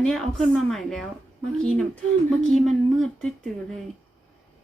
นเนี้ยเอาขึ้นมาใหม่แล้ว เมื่อกี้น่ะเมื่อกี้มันมืดตื้อๆเลย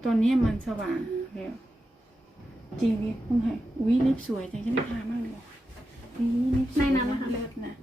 ตอนนี้มันสว่างแล้วจริงดิเพิ่งให้อุ้ยลิปสวยจังจะไม่ทามากเลยนี่ลิปสวยในน้ำอะคะเลิศนะ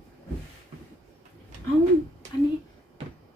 เอ้าอันนี้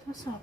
ทดสอบ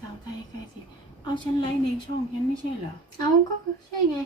สาวไทยใครสิเอาฉันไลฟ์ในช่องฉันไม่ใช่เหรอ เอาก็ใช่ไง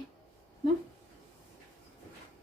เนอะ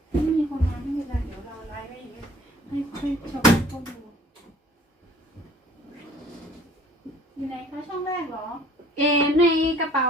ไม่มีคนมาไม่เป็นไรเดี๋ยวเราไลฟ์ไว้อย่างเงี้ยให้ให้ชาวบ้านเขาดู อยู่ไหนคะช่องแรกเหรอ เอในกระเป๋า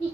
นี่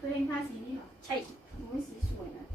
ตัวเองทาสีนี้เหรอใช่โอ้ยสีสวยนะ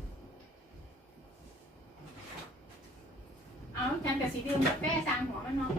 เอาจันกับสีเดิมแบบแป้สางหัวมันเนาะ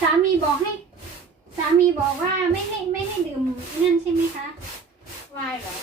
สามีบอกให้ สามีบอกว่าไม่ให้ไม่ให้ดื่มนั่นใช่ไหมคะ วายเหรอ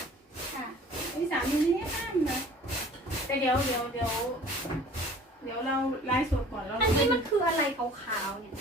ค่ะ ไอ้สามีไม่ได้ห้ามนะแต่เดี๋ยวเดี๋ยวเดี๋ยวเดี๋ยวเราไลฟ์สดก่อนแล้ว อันนี้มันคืออะไรขาวๆเนี่ย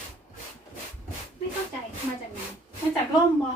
ไม่เข้าใจมาจากไหน มาจากร่มบอ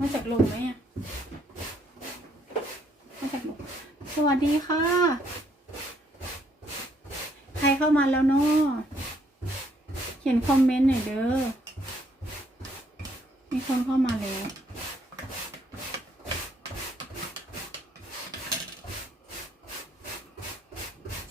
มาจากลมไหมอะมาจากลมสวัสดีค่ะ ใคร เนาะเขียนคอมเมนต์หน่อยเด้อ มีคนเข้ามาแล้ว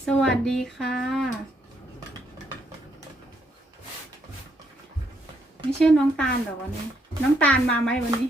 สวัสดีค่ะ ไม่ใช่น้องตาลหรอวันนี้ น้องตาลมาไหมวันนี้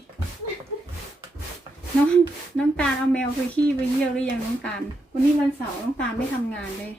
น้องน้องตาลเอาแมวไปขี้ไปเยี่ยวหรือยังน้องตาล วันนี้วันเสาร์น้องตาลไม่ทำงานเลย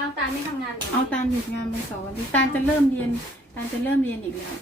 เอาตาไม่ทำงานหรเอาตาลหยุดงานวันเสาร์วันนี้ตาลจะเริ่มเรียน ตาลจะเริ่มเรียนอีกแล้ว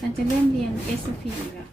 ตาลจะเริ่มเรียน s p อีกแล้ว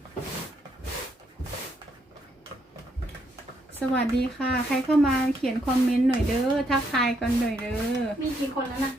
สวัสดีค่ะ ใครเข้ามาเขียนคอมเมนต์หน่อยเด้อ ทักทายกันหน่อยเด้อ มีกี่คนแล้วนะ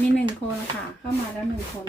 มีหนึ่งคนค่ะ เข้ามาแล้วหนึ่งคน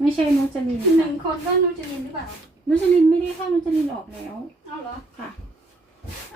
ไม่ใช่นุจลินหค่ะนึ่งคนก็นูจะลินหรือเปล่านุจลินไม่ได้เข้านุจลินออกแล้ว เอาเหรอ ค่ะ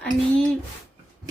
อันนี้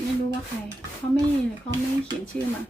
ไม่รู้ว่าใครเขาไม่เขาไม่เขียนชื่อมา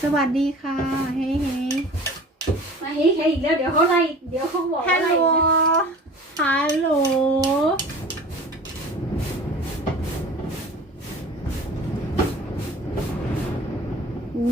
สวัสดีค่ะ เฮ้เฮ้มาเฮ้ยอีกแล้วเดี๋ยวเขาไล่เดี๋ยวเขาบอกฮัว่าลไล่โหลนะฮัลโหลอู้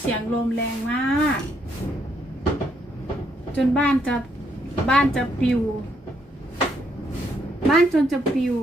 เสียงลมแรงมาก จนบ้านจะบ้านจะปิว บ้านจนจะปิว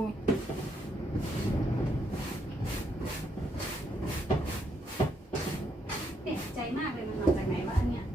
แปลก ใจมากเลยมันมาจากไหนวะอันเนี้ย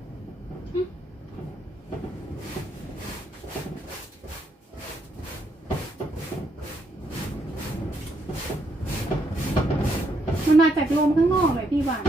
มันมาจากลมข้างนอกเลยพี่หวาน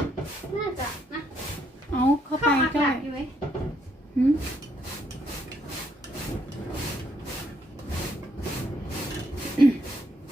น่าจะนะเอาเข้าไปเข้าอากใกล้าศอยู่เว้ยหืม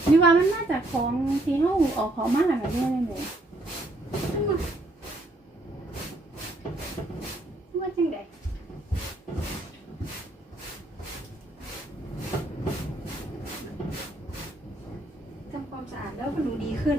นี่ว่ามันมาจากของที่เขาเออกของมาอะไรเนี่ยเลย ว่าจังไดทำความสะอาดแล้วก็ดูดีขึ้น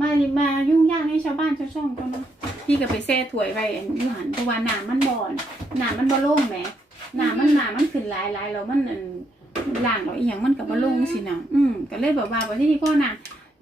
มามายุ่งยากให้ชาวบ้านชาวช่ องก็เนาะพี่ก็ไปแซ่ถวยไว้อันอยูหันเพราะว่าหนามันบอนหนามันบ่โล่งแหมหนามันหนามันขึ้นหลายหลายแล้วมันอันล่างเราอีหยังมันกับบ่โล่งสินะอืมก็เลยแบบว่าวันที่นี่พ่อหนา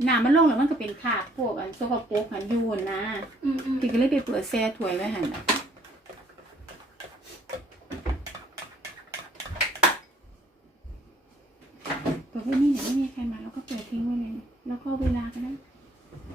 หนามันโล่งแล้วมันก็เป็นขาดพวกอันโซกโปรกหันอยูนนะอืมอืมพี่ก็เลยไปเปิดแซ่ถวยไว้หันน่ะเปิดไว้นี่เนี่ยไม่มีใครมาแล้วก็เปิดทิ้งไว้เลย แล้วก็เวลาก็ได้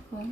โอ้ย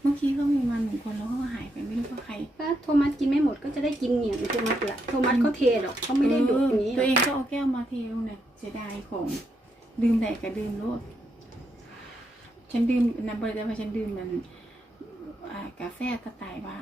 เมื่อกี้เขามีมาหนึ่งคนแล้วเขาก็หายไปไม่รู้ว่าใครถ้าโทมัสกินไม่หมดก็จะได้กินเหนียงโทมัสละโทมัสเขาเทหรอกเขาไม่ได้ดุอย่างนี้หรตัอวกเองก็เอาแก้วมาเทลงเนี่ยเสียดายของดื่มได้ก็ดื่มโลดฉันดื่มน้ำบริแต่ว่าฉันดื่มมันอ่ากาแฟตะไตายว่า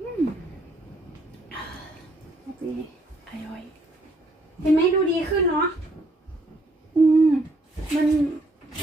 อืมโอเคอร่อย เห็นไหมดูดีขึ้นเนาะอืม มัน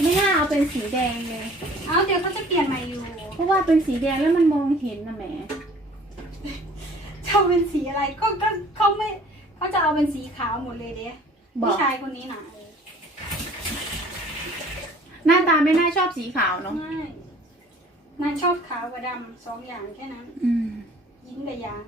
ไม่น่าเอาเป็นสีแดงเลย เอาเดี๋ยวเขาจะเปลี่ยนใหม่อยู่เพราะว่าเป็นสีแดงแล้วมันมองเห็นนะแหมจะเอาเป็นสีอะไรก็ก็เขาไม่เขาจะเอาเป็นสีขาวหมดเลยเด้บอผู้กชายคนนี้น่ะหน้าตาไม่น่าชอบสีขาวเนาะ ไม่นายชอบขาวกับดำสองอย่างแค่นั้น อืม ยิ้มกับหยาง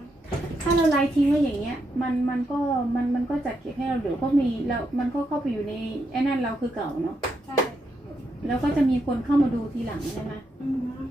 ถ้าเราไลท์ทิ้งไว้อย่างเงี้ย มันมันก็มันมันก็จัดเก็บให้เราเดี๋ยวก็มีแล้วมันก็เข้าไปอยู่ในไอ้นั่นเราคือเก่าเนาะใช่แล้วก็จะมีคนเข้ามาดูทีหลังใช่ไหมอือฮึ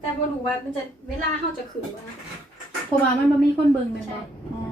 แต่บ่รู้ว่ามันจะเวลาเขาจะขึ้นว่า เพราะว่ามันบ่มีคนเบิ่งแมันใช่ บ่อ๋อ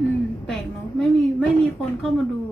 อืมแปลกเนาะไม่มีไม่มีคนเข้ามาดู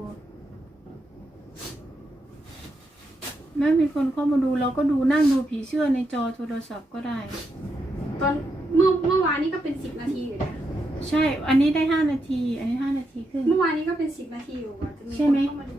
ไม่มีคนเข้ามาดูเราก็ดูนั่งดูผีเสื้อในจอโทรศัพท์ก็ได้ ตอนเมื่อเมื่อวานนี้ก็เป็นสิบนาทีอยู่นะใช่ อันนี้ได้ห้านาที อันนี้ห้านาทีครึ่งเมื่อวานนี้ก็เป็นสิบนาทีอยู่ว่าจะมีใช่คนไหม เข้ามาดู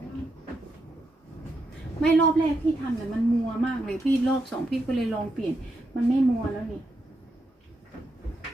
ไม่รอบแรกพี่ทำเนี่ยมันมัวมากเลยพี่รอบสองพี่ก็เลยลองเปลี่ยน มันไม่มัวแล้วนี่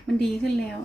มันดีขึ้นแล้ว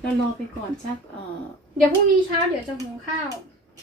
เรารอไปก่อนสักเออเดี๋ยวพรุ่งนี้เช้าเดี๋ยวจะหุงข้าว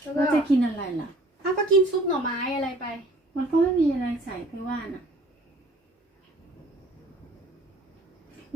แล้วก็เราจะกินอะไรล่ะอ้าวก็กินซุปหน่อไม้อะไรไป มันก็ไม่มีอะไรใส่ไปว่าน่ะ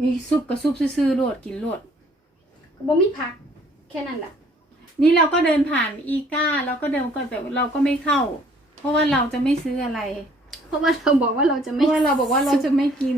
มีซุปกับซุปซื่อๆโลดกินโลด ก็บ่มีผัก แค่นั้นแหละนี่เราก็เดินผ่านอีก้าเราก็เดินก็แต่เราก็ไม่เข้า เพราะว่าเราจะไม่ซื้ออะไร เพราะว่าเราบอกว่าเราจะเพไม่ราะว่าเราบอกว่าเราจะไม่กิน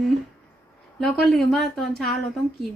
เราก็ลืมว่าตอนเช้าเราต้องกิน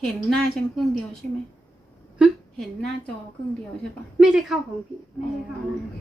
เห็นหน้าฉันครึ่งเดียวใช่ไหมหึเห็นหน้าจอครึ่งเดียวใช่ปะไม่ได้เข้าของพี่ไม่ได้เข้าอ๋อนะโอเค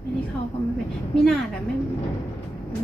ไม่ได้เข้าก็ไม่เป็นไม่น่าแต่ไม่โอ้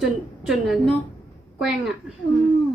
จนจนนั้นเนาะแกว้งอะอืม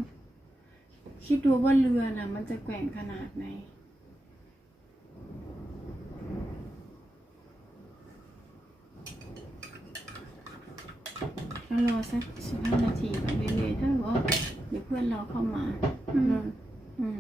คิดดูว่าเรือน่ะ มันจะแกว่งขนาดไหนแล้วรอสักสิบห้านาทีไปเรื่อยๆถ้าเกิดว่าเดี๋ยวเพื่อนเราเข้ามาอืมอืมอืม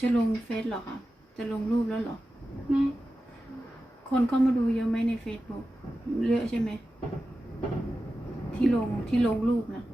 จะลงเฟซเหรอคะ จะลงรูปแล้วเหรอแม่คนเข้ามาดูเยอะไหมในเฟซบุ๊กเยอะใช่ไหม ที่ลงที่ลงรูปนะ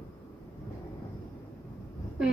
เอ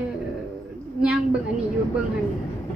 อย่างเบิ่งอันนี้อยู่เบิ่งอัน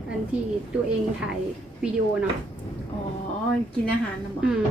อันที่ตัวเองถ่ายวิดีโอเนาะอ๋อ กินอาหารนะบอกอืม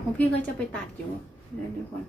ของพี่ก็จะไปตัดอยู่เดี๋ยวดูก่อน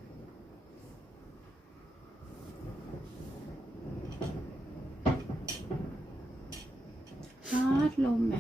พัด ลมไหม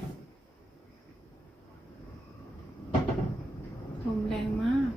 ลมแรงมาก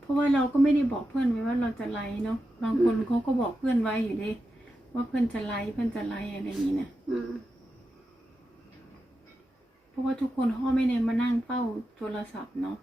เพราะว่าเราก็ไม่ได้บอกเพื่อนไว้ว่าเราจะไลฟ์เนาะ บางคนเขาก็บอกเพื่อนไว้อยู่ดิว่าเพื่อนจะไลฟ์เพื่อนจะไลฟ์อะไรอย่างนี้นะอืมเพราะว่าทุกคนเขาก็ไม่ได้มานั่งเฝ้าโทรศัพท์เนาะ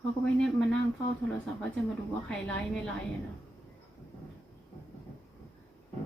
เขาก็ไม่ได้มานั่งเฝ้าโทรศัพท์เขาจะมาดูว่าใครไลฟ์ไม่ไลฟ์อะเนาะ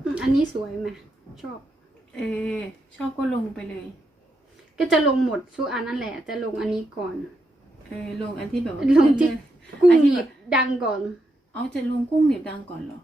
อืมอันนี้สวยไหมชอบ เออชอบก็ลงไปเลย ก็จะลงหมดทุกอันนั่นแหละ จะลงอันนี้ก่อน เออลงอันที่แบบว่าลงที่ กุ้งอันหที่นีแบบบดังก่อน เอาจะลงกุ้งเหนียวดังก่อนเหรอ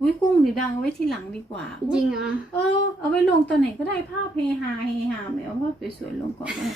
อุ้ยกุ้งเหนียวดังเอาไว้ทีหลังดีกว่าจริงอะ เออ เอาไว้ลงตอนไหนก็ได้ภาพเฮฮาเฮฮาไม่เอาว่าสวยๆลงก่อนก็ได้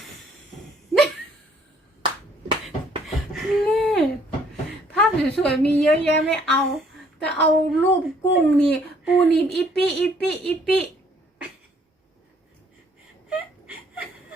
นี่ภาพสวยๆมีเยอะแยะไม่เอาจะเอารูปกุ้งนี่ปูนิบอีปิอีปิอีปิ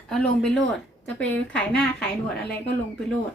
เอาลงไปโลด จะไปขายหน้าขายหนวดอะไรก็ลงไปโลด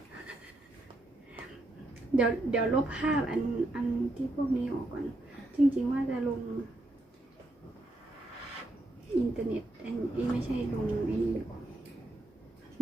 เดี๋ยวเดี๋ยวลบภาพอันอันที่พวกนี้ออกก่อน จริง ๆ ว่าจะลง อินเทอร์เน็ตอันนี้ไม่ใช่ลงไอ้นี่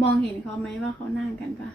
มองเห็นเขาไหมว่าเขานั่งกันปะ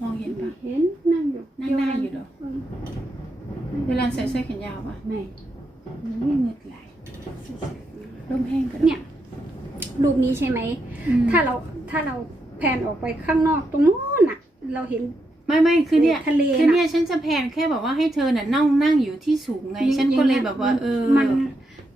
มองเห็นปะเห็นนั่งอยู่นั่งได้อยู่เหรออืมเวลาใส่เสื้อแขนยาวปะไม่ไม่เงืดไหลร่มแห้งกันเนี่ย รูปนี้ใช่ไหมอืมถ้าเราถ้าเราแพนออกไปข้างนอกตรงนู้นน่ะ เราเห็นไม่ไม่คือเนี่ยทะเลคือน่ะเนี่ยฉันจะแพนแค่บอกว่าให้เธอน่ะนั่งนั่งอยู่ที่สูงไง ฉันก็เลยแบบว่า เออ มัน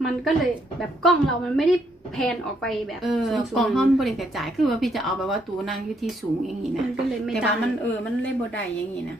มันก็เลยแบบกล้องเรามันไม่ได้ แพนออกไปแบบเออสูกล่องๆห้อมบริกระจายคือว่าพี่จะเอาแบบว่าตูนั่งอยู่ที่สูงอย่างนี้มันะนก็เลยไม่แต่ได้ว่ามันเออมันเล่บไดอย่างนี้นะ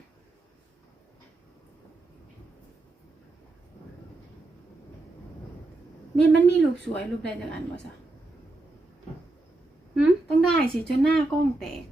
นี่มันมีรูปสวยรูปใดจังอันวะซะหืมต้องได้สิจนหน้ากล้องแตก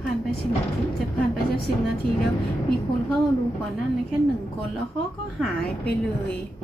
ผ่านไปสิบนาทีจะผ่านไปจะสิบนาทีแล้ว มีคนเข้ามาดูก่อนหนั่นเลยแค่หนึ่งคนแล้วเขาก็หายไปเลยห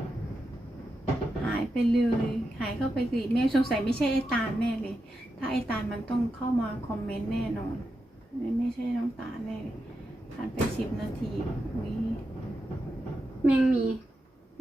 าย ไปเลยหายเข้าไปกรีดแม่สงสัยไม่ใช่ไอ้ตาลแน่เลย ถ้าไอ้ตาลมันต้องเข้ามาคอมเมนต์แน่นอนไม่ไม่ใช่น้ำตาแน่เลยผ่านไปสิบนาทีอุ้ยแมงมี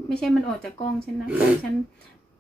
ไม่ใช่มันออกจากกล้องฉันนะกล้องฉัน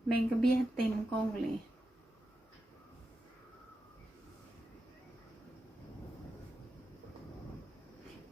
แมงกระเบี้ยเต็มกล้องเลย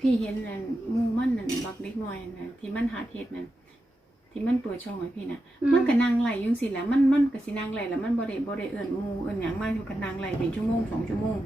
พี่เห็นนั่นหมูมันนั่นบักเล็กน้อยนั่นที่มันหาเทศนั่น ที่มันเปิดช่องให้พี่น่ะอืมมันก็นั่งไหลอยุ่จังสิแหล้วมันมันก็สินั่งไหลแล้วมันบ่ได้บ่ได้เอิ้นหมูเอิ้นหยังมาอยู่ก็นั่งไหลเป็นชั่วโมงสองชั่วโมง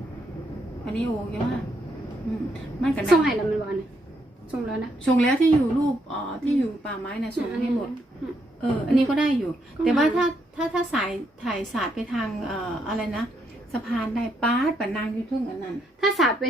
อันนี้โอเคมากอืมมันก็นั่ส่งให้แล้วมันบอกนะส่งแล้วนะส่งแล้วที่อยู่รูปอ๋อที่อยู่ป่าไม้น่ะส่งให้หมดอืมเออ อันนี้ก็ได้อยู่ก็แต่ว่ามาถ้าถ้าถ้าสายถ่ายสาดไปทางเอ่ออะไรนะสะพานได้ป้าดปะนางอยู่ทุ่งอันนั้น ถ้าสาดไป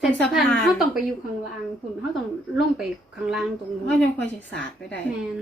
เป็นสะพานเขาต้องไปอยู่ข้างล่างคุณเขาต้องลงไปข้างล่างตรงนู้นก็ยังค่อยจะสาดไปได้แมน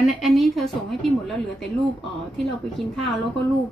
อันนี้อันนี้เธอส่งให้พี่หมดแล้วเหลือแต่รูปอ๋อที่เราไปกินข้าวแล้วก็รูป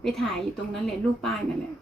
ไปถ่ายอยู่ตรงนั้นแหละรูปป้ายนั่นแหละ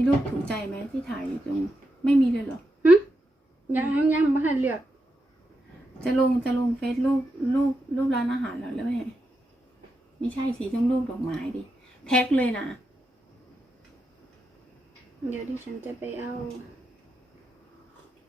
มีรูปถูกใจไหมที่ถ่ายอยู่ตรง ไม่มีเลยเหรอหึยังยังไม่ทันเลือก จะลงจะลงเฟซรูปรูปรูปร้านอาหารเหรอหรือว่าไงไม่ใช่สิต้องรูปดอกไม้ดิ แท็กเลยนะ เดี๋ยวดิฉันจะไปเอา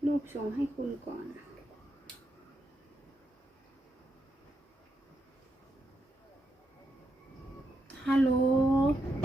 รูปส่งให้คุณก่อนฮัลโหล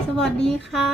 สวัสดีค่ะ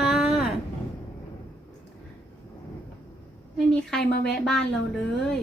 ไม่มีใครมาแวะบ้านเราเลย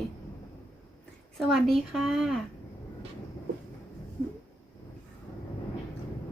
สวัสดีค่ะ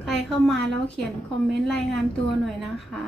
ใครเข้ามาแล้วเขียนคอมเมนต์รายงานตัวหน่อยนะคะ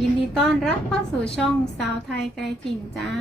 ยินดีต้อนรับเข้าสู่ช่องสาวไทยไกลถิ่นจ้า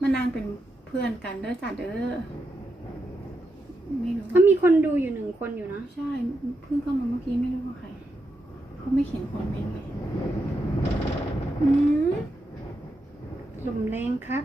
มานางเป็นเพื่อนกันเด้อจ้าเด้อไม่รู้ก็มีคนดูอยู่หนึ่งคนอยู่นะ ใช่เพิ่งเข้ามาเมื่อกี้ไม่รู้ว่าใคร เขาไม่เขียนคอมเมนต์เลยอืมลมแรงครับ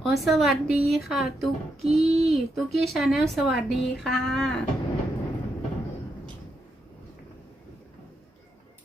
โอ้สวัสดีค่ะ ตุกกี้ตุกกี้ชาแนลสวัสดีค่ะ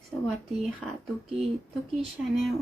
สวัสดีค่ะ ตุกกี้ตุกกี้ชาแนล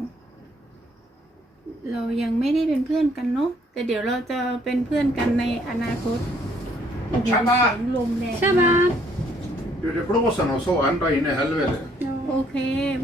เรายังไม่ได้เป็นเพื่อนกันเนาะแต่เดี๋ยวเราจะเป็นเพื่อนกันในอนาคตโอ้โหใช่ปะเสียงลมแรงใช่ปะ Du, det blåser nå så enda inn i helvete. โอเค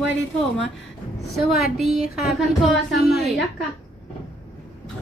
ว่าได้โทรมา สวัสดีค่ะ Du kan พี่โท ta กี้ samma jacka.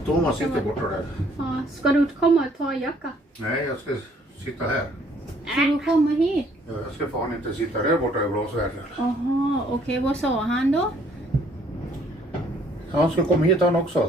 Thomas sitter borta där. Ja, ska du komma och ta jacka? Nej, jag ska sitta här. ซูรุคมมาฮิ Ja, Jag ska fan inte sitta där borta i blåsvädret. อ๋อโอเคว่าสอฮันโด Han ska komma hit han också.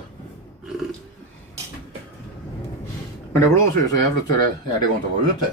Men det blåser ju så jävligt så det, ja, det går inte att vara ute.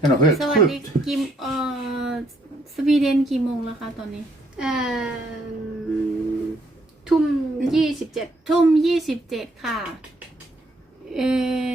Det är nog helt สวัสดี sjukt. กิมเอ่อสวีเดนกี่โมงแล้วคะตอนนี้ Ehm, tom 27. ทุ่มยี่สิบเจ็ดค่ะ เอ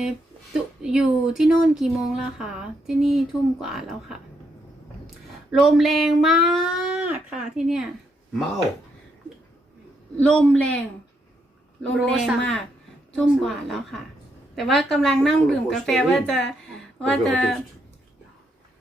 อตุอยู่ที่โน่นกี่โมงแล้วคะ ที่นี่ทุ่มกว่าแล้วค่ะ ลมแรงมากค่ะที่เนี่ย Mao. ลมแรง ลมแรงมาก ทุ่มกว่าแล้วค่ะ แต่ว่ากำลังนั่งดื่มกาแฟว่าจะว่าจะ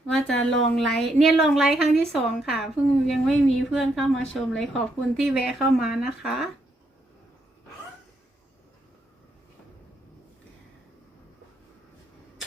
ว่าจะลองไลฟ์เนี่ยลองไลฟ์ครั้งที่สองค่ะ เพิ่งยังไม่มีเพื่อนเข้ามาชมเลยขอบคุณที่แวะเข้ามานะคะ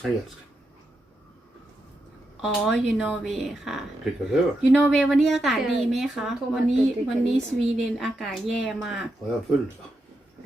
Hej älskling. อ๋อยูโนเวค่ะ Tycker du? ยูโนเววันนี้อากาศดีไหมคะโทรมาวันนี้ติดๆวันนี้กันสวีเดนอากาศแย่มาก Var jag full?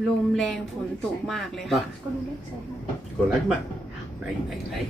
ลมแรงฝนตกมากเลยค่ะ Va? Ska du läxa här? Gå och lägg mig. Nej, nej, nej.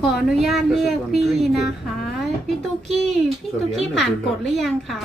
ขออนุญาตเรียกพี่นะคะ พี่ตุกกี้พี่ตุกกี้ผ่านกฎหรือยังคะ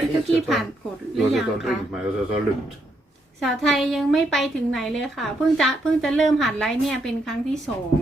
พี่ตุกกี้ผ่านกฎหรื Du อ har ยัง suttit och คะ ringt mig och så tar det lugnt. สาวไทยยังไม่ไปถึงไหนเลยค่ะ เพิ่งจะเพิ่งจะเริ่มหัดไลฟ์เนี่ยเป็นครั้งที่สอง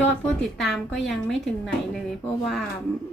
ยอดผู้ติดตามก็ยังไม่ถึงไหนเลย เพราะว่า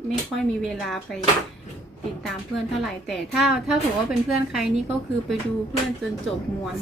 ไม่ค่อยมีเวลาไป ติดตามเพื่อนเท่าไหร่แต่ถ้าถ้าถือว่าเป็นเพื่อนใครนี่ก็คือไปดูเพื่อนจนจบมวน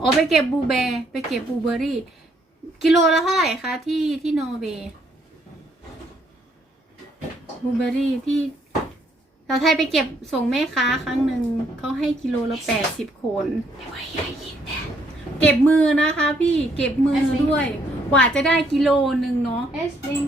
อ๋อไปเก็บบูแบร์ไปเก็บบูเบอรี่ กิโลละเท่าไหร่คะที่ที่นอร์เวย์บลูเบอร์รี่ที่เราไทยไปเก็บส่งแม่ค้าครั้งหนึ่งเขาให้กิโลละแปดสิบโคน เก็บมือนะคะพี่เก็บมือด้วย กว่าจะได้กิโลหนึ่งเนาะ Älskling,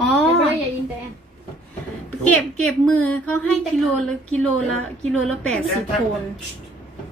อ๋อ jag börjar inte än. เก็บเก็บมือเขาให้กิโลละกิโลละกิโลละแปดสิบโคน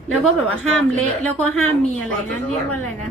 แล้วก็แบบว่าห้ามเละแล้วก็ห้ามมีอะไรนะเรียกว่าอะไรนะ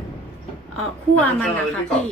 เออคั่วมันนะคะพี่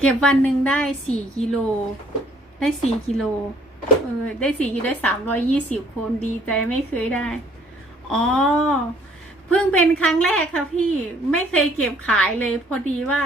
เก็บวันหนึ่งได้สี่กิโล ได้สี่กิโลเออได้สี่กิโลได้สามร้อยยี่สิบคนดีใจไม่เคยได้อ๋อเพิ่งเป็นครั้งแรกค่ะพี่ไม่เคยเก็บขายเลย พอดีว่า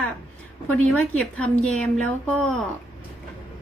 พอดีว่าเก็บทำแยมแล้วก็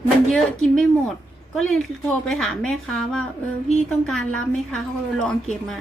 มันเยอะกินไม่หมด ก็เลยโทรไปถามแม่ค้าว่า เออพี่ต้องการรับไหมคะเขาก็เลยลองเก็บมา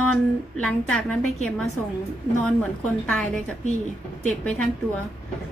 นอนหลังจากนั้นไปเก็บมาส่งนอนเหมือนคนตายเลยกับพี่ เจ็บไปทั้งตัว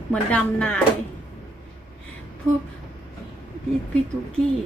เหมือนดำนาเลยพูดพี่พี่ตุกกี้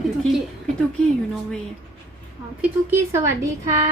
พี่ตุ๊กกี้อยู่ที่พี่ตุกกี้อยู่นอร์เวย์อ๋อพี่ตุ๊กกี้สวัสดีค่ะ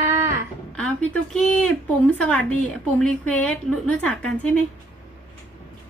อ้าวพี่ตุกกี้ปุ่มสวัสดี ปุ่มรีเควสรู้จักกันใช่ไหม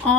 อ๋อ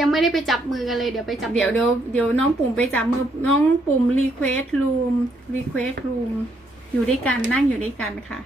ยังไม่ได้ไปจับมือกันเลยเดี๋ยวไปจับเดี๋ยวเดี๋ยวเดี๋ยวน้องปุ่มไปจับมือน้องปุ่ม request room request room อยู่ด้วยกันนั่งอยู่ด้วยกันค่ะ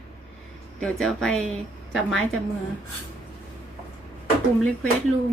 เดี๋ยวจะไปจับไม้จับมือ ปุ่ม request room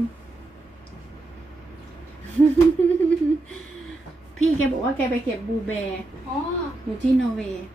พี่แกบอกว่าแกไปเก็บบูแบร์อ๋ออยู่ที่นอร์เวย์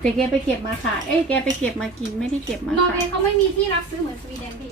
แต่แกไปเก็บมาค่ะ เอ้ยแกไปเก็บมากินไม่ได้เก็บมานอร์เวขายย์เขาไม่มีที่รับซื้อเหมือนสวีเดนพี่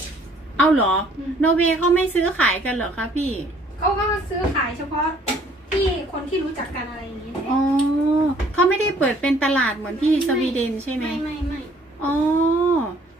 เอาเหรออืมนอร์เวย์เขาไม่ซื้อขายกันเหรอคะพี่ เขาก็ซื้อขายเฉพาะที่คนที่รู้จักกันอะไรอย่างนี้อ๋อเขาไม่ได้เปิดเป็นตลาดเหมือนที่สวีเดนใช่ไหมไม่ไม่ไม่อ๋อ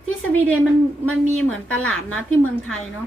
ที่สวีเดนมันมันมีเหมือนตลาดนัดที่เมืองไทยเนาะ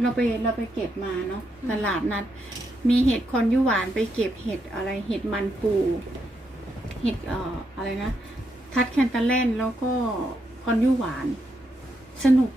เราไปเราไปเก็บมาเนาะตลาดนัด มีเห็ดคอนยุหวานไปเก็บเห็ดอะไรเห็ดมันปู เห็ดเอ่ออะไรนะ ทัดแคนตาเลนแล้วก็คอนยุหวาน สนุก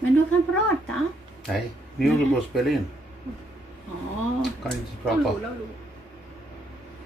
Men du kan prata. Nej, ni håller på att spela in. อ๋อ Kan inte ก็รู้ prata. แล้วรู้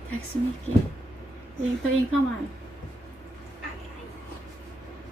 tack så mycket เองตัวเองเข้ามา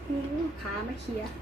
อืมขามาเคลียร์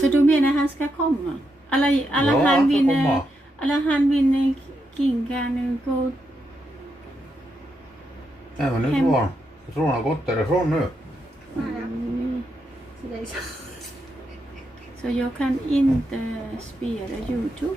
Så du menar han ska komma? Alla, alla Ja, han han får vinner, komma. alla han vinner Kingan gå Nej, men nu Hem. tror han. Jag tror han har gått därifrån nu. มาแล้ว mm, så, så jag kan inte spela Youtube.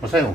Vad säger hon?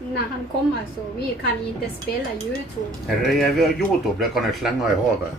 När han kommer så vi kan inte spela Youtube. Vi har Youtube, det kan ni slänga i havet.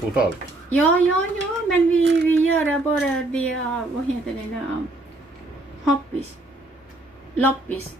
Totalt. Ja, ja, ja, men vi, vi gör bara det, vad heter det nu, hoppis. Loppis.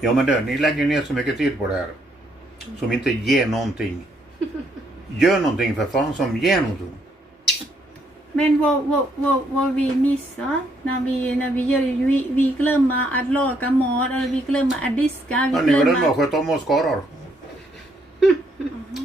Ja men du, ni lägger ner så mycket tid på det här. Som inte ger någonting. Gör någonting för fan som ger någonting. Men vad, vad, vad, vad vi missar när vi, när vi gör vi, vi glömmer att laga mat eller vi glömmer att diska. Vi Ja, ni glömmer glömmer... att sköta om oss karlar.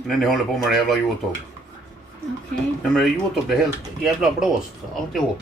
När ni håller på med det jävla Youtube. Okej. Nej men Youtube, det är helt jävla blåst. Alltihop.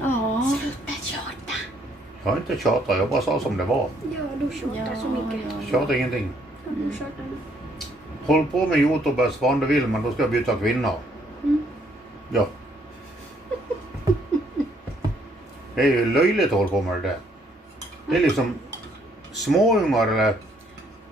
Ja. Sluta tjata! Jag har inte tjatat, jag bara sa som det var. Ja, du tjatar Ja, så mycket. ja. Tjata ingenting. Tjatar. Håll på med Youtube as fan du vill men då ska jag byta kvinna. Mm. Ja. Det är ju löjligt att hålla på med det. Det är liksom småungar eller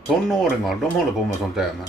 tonåringar, de håller på med sånt där. Men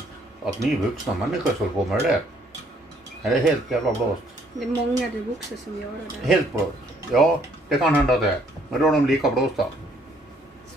att ni vuxna människor håller på med det. Det är helt jävla blåst. Det är många det vuxna som gör det. Helt blåst. Ja, det kan hända det. Men då är de lika blåsta.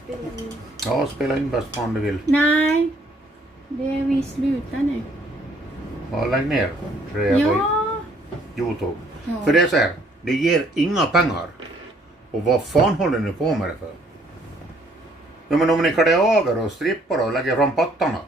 Spelar in. Ja, spela in bäst fan du vill. Nej. Det är vi slutar nu. Ja, lägg ner det Ja. Youtube. ja. För det är så här, det ger inga pengar. Och vad fan håller ni på med det för? Ja men om ni klär av er och strippar och lägger fram pattarna.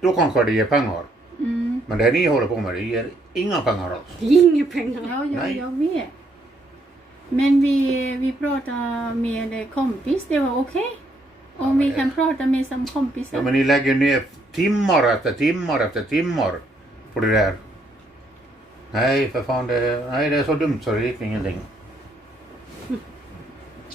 Då kanske det ger pengar. Mm. Men det ni håller på med det ger inga pengar alls. Inga pengar. Ja, ja, Nej. jag vet. Men vi, vi pratar med kompis, det var okej? Om vi kan prata med som kompisar. Ja men ni lägger ner timmar efter timmar efter timmar på det där. Nej för fan, det, nej, det är så dumt så det gick ingenting.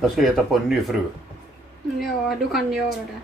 Jag ska leta på en ny fru. Ja, du kan göra det.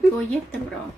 Går jättebra.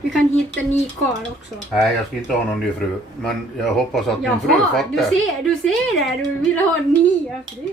Vi kan hitta ny karl också. Nej, jag ska inte ha någon ny fru. Men jag hoppas att min fru Jaha, fattar. du ser, du ser det. Du vill ha en nya fru.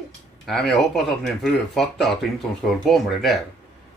Nej, men jag hoppas att min fru fattar att inte hon ska hålla på med det där.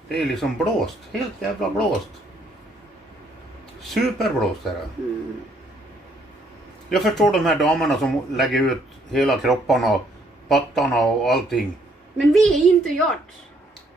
Det är liksom blåst. Helt jävla blåst. Superblåst är det. Jag förstår de här damerna som lägger ut hela kropparna, pattarna och allting. Men vi är inte gjort.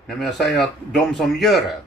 Nej, men jag säger att de som gör det,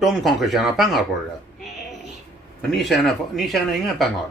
de kanske tjänar pengar på det där. Men ni tjänar, ni tjänar inga pengar.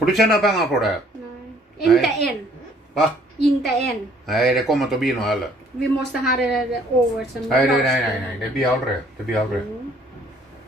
Och du tjänar pengar på det? Nej. Inte än. Va? Inte än. Nej, det kommer inte att bli något heller. Vi måste ha det där over som Nej, last. nej, nej, nej, det blir aldrig. Det blir aldrig. Jo.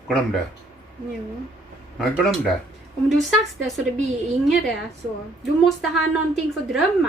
Glöm det. Jo. Nej, glöm det. Om du sagt det så det blir inget det så. Du måste ha någonting för drömma.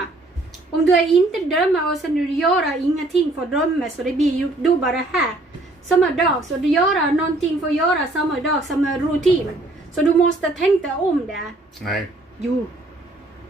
Om du inte drömmer och sen du gör ingenting för drömma så det blir ju då bara här. Samma dag. Så du gör någonting för att göra samma dag, samma rutin. Så du måste tänka om det. Nej, Jo.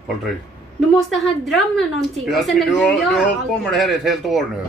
aldrig. Du måste ha drömma någonting Du, och sen du, du, har, du har hållit på med det här ett helt år nu.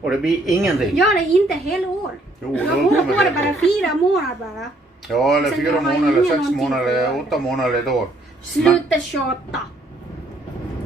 Och det blir ingenting. Gör det inte hela år. Jo, Du du har hållit på det bara fyra månader bara. Ja, eller Sen fyra jag månader, sex månader, åtta månader, ett år. Sluta tjata.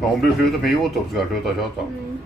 Ja, om du slutar med Youtube ska jag sluta tjata. Mm.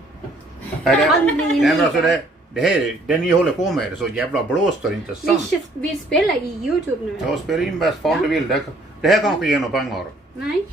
Nej, det, nej men alltså det, det, här, det ni håller på med är så jävla blåst och inte Vi, sant. sk- vi spelar i Youtube nu. Ja, spela in bäst fan Ja. du vill. Det, det här kanske ger några pengar. Nej.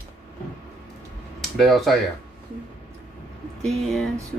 Det jag säger. Det är så...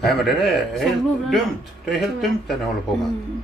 Nej men det är helt dumt. Det är helt dumt det ni håller på med. Mm.